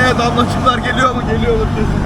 Evet damlacıklar geliyor mu? Geliyorlar kesin.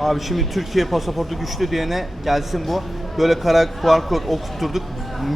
Abi şimdi Türkiye pasaportu güçlü diyene gelsin bu. Böyle kara QR kod okutturduk.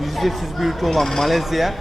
Vizesiz bir ülke olan Malezya.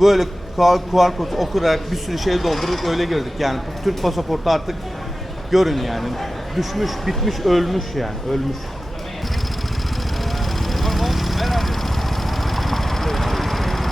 Böyle QR kodu okurarak bir sürü şey doldurup öyle girdik yani. Türk pasaportu artık görün yani. Düşmüş, bitmiş, ölmüş yani. Ölmüş.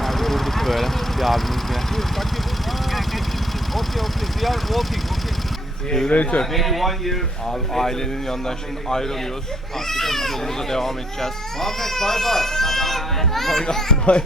Abi durduk böyle bir abimizle. Later. Abi ailenin yanından şimdi ayrılıyoruz. Artık yolumuza devam edeceğiz.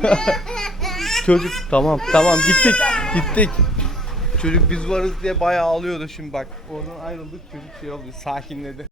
Çocuk tamam tamam gittik gittik. Çocuk biz varız diye bayağı ağlıyordu şimdi bak. Oradan ayrıldık çocuk şey oldu sakinledi.